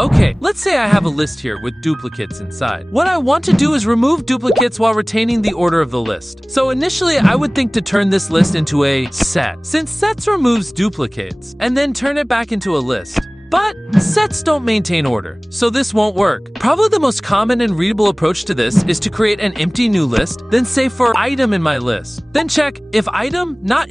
Okay, let's say I have a list here with duplicates inside. What I want to do is remove duplicates while retaining the order of the list. So initially, I would think to turn this list into a set, since sets removes duplicates, and then turn it back into a list. But sets don't maintain order, so this won't work. Probably the most common and readable approach to this is to create an empty new list, then say for item in my list. Then check if item not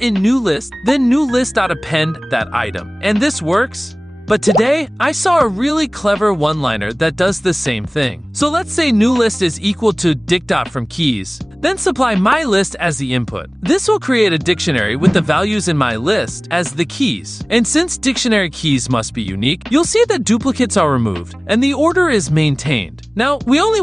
in new list, then new list.append that item. And this works. But today, I saw a really clever one-liner that does the same thing. So let's say new list is equal to dict dot from keys, then supply my list as the input. This will create a dictionary with the values in my list as the keys. And since dictionary keys must be unique, you'll see that duplicates are removed and the order is maintained. Now, we only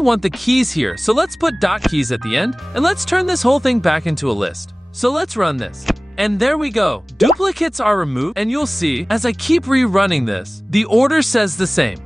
want the keys here, so let's put dot keys at the end and let's turn this whole thing back into a list. So let's run this. And there we go. Duplicates are removed, and you'll see, as I keep rerunning this, the order says the same.